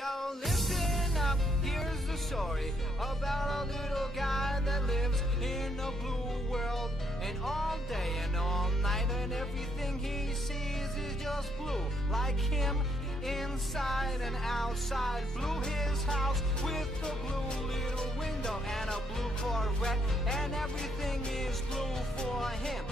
Yo, listen up, here's the story about a little guy that lives in a blue world. And all day and all night, and everything he sees is just blue. Like him, inside and outside. Blue his house with a blue little window and a blue Corvette. And everything is blue for him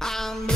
I'm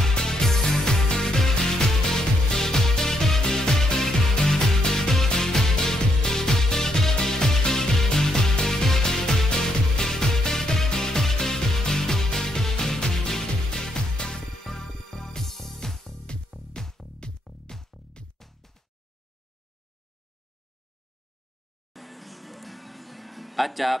阿甲，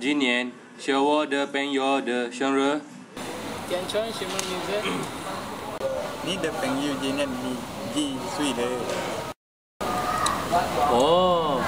今年是我的朋友的生日，点唱什么名字？你的朋友今年你几岁了？哦，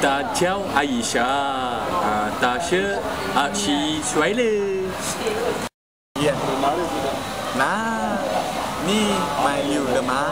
大叫阿伊莎，啊，大是二十岁了。 Iya. Nah, ni mai liu le ma.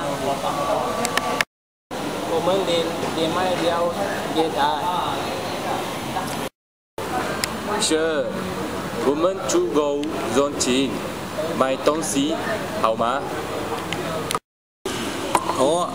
我们连连麦聊也打。 是，我们出国赚钱买东西，好吗？哦，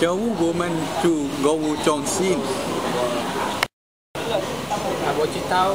教务我们去购物中心。啊，我知道，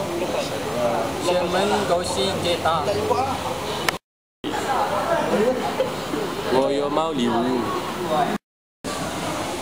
厦门狗是给打。我有买礼物，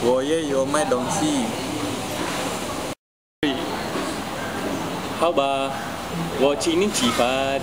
我也有卖东西。好吧我请你吃饭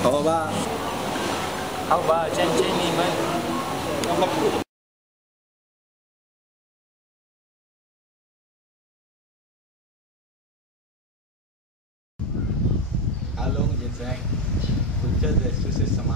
好吧好吧谢谢你们阿龙在在，不你在这是什么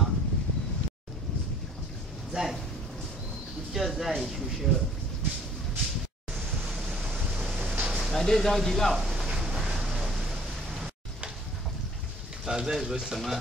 在就在宿舍来电召集了在说什么？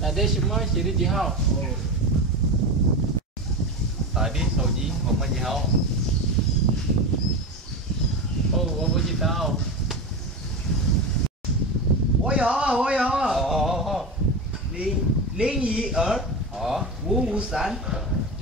那得什么写的几号？哦，打的手机我们几号？哦，我不知道。我有，我有。哦哦哦。零零一二。哦。五五三。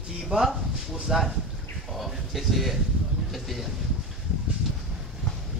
几八五三。哦，谢谢。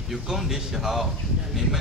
有空的时候你们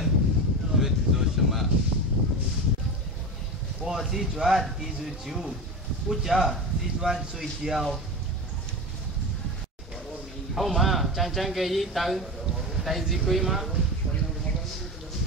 会做什么？我喜欢踢足球，或者喜欢睡觉。好嘛，讲讲给你到来自贵吗？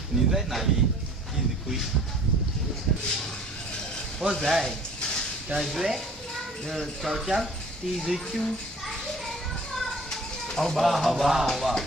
你在哪里？一直亏。我在大学的操场踢足球。好吧，好吧。好吧。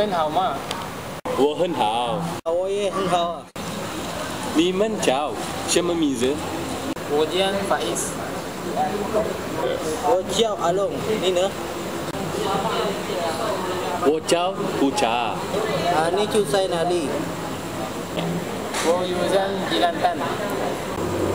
你们好吗？我很好，我也很好啊。你们叫什么名字？我叫 Faiz。我叫阿龙，你呢？我叫布查，啊，你住在哪里？我有在吉兰丹。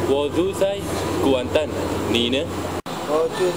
我住在古安丹，你呢？我住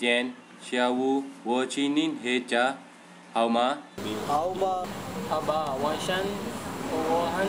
今下午我请您回家好吗？好吗好吧晚上我很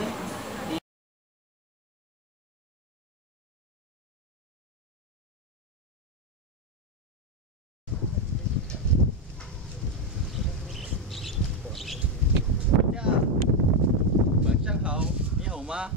你好吗？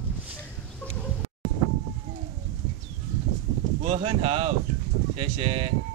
我很好谢谢。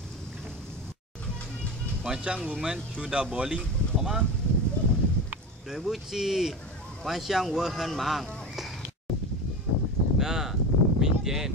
Wanchang woman chuda bowling. Oma. Đối bu chi. Wanchang mang. Na, min tiền.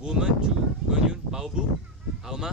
Woman chu gunyun bao bu. Hao ma.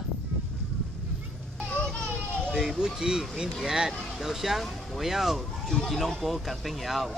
Đối bu chi min tiền. Zhao po kan peng yao.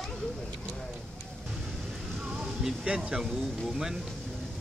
Min wu woman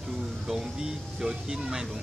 chu gong vi cho chin mai long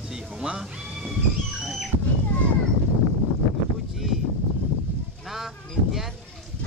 天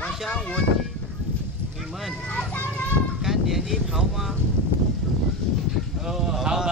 晚上我去你们干点力跑吗？哦，好